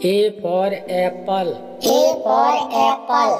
A for apple. A for apple.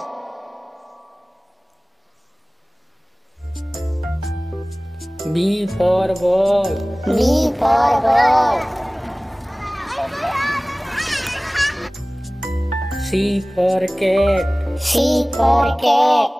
B for ball. B for ball. C for cat. C for cat.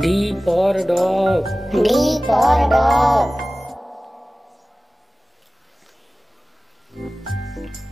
D for dog. D for dog.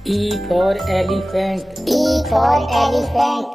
E for elephant. E for elephant.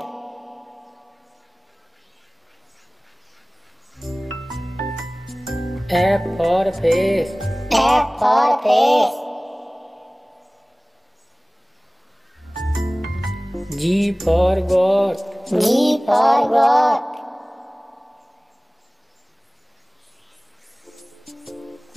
F for face. F for face. G for goat. G for goat.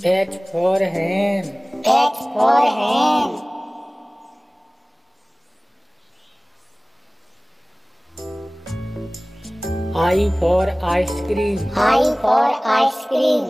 H for hen. H for hen. I for ice cream. I for ice cream.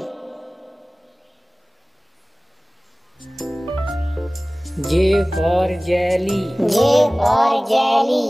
J for jelly. J for jelly.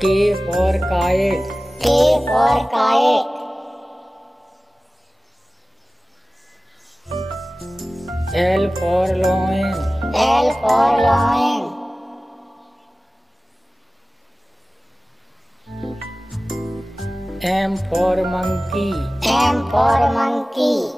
K for kite. K for kite. L for lion. L M for monkey. M for monkey.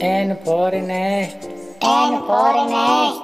N for nest. N for nest.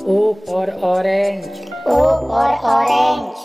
O for orange. O for orange.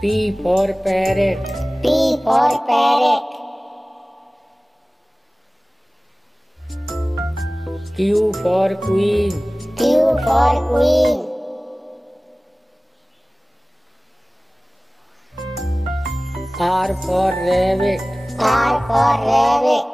P for parrot. P for parrot. Q for queen. Q for queen. R for rabbit. R for rabbit.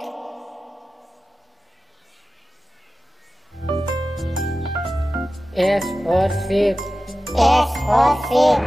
S for sheep. S for sheep.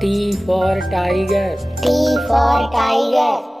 T for tiger. T for tiger.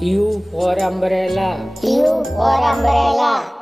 U for umbrella. U for umbrella.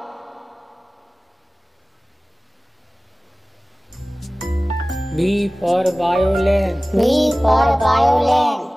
V for violin. V for violin.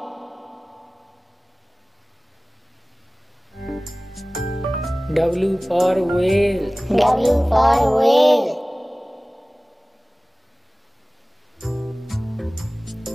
W for whale. W for whale.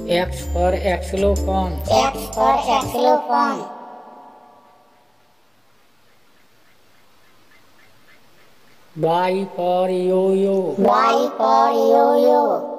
X for xylophone. X for xylophone. Y for yo-yo. Y for yo-yo.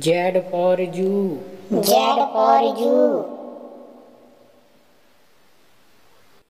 Z for zoo. Z for zoo.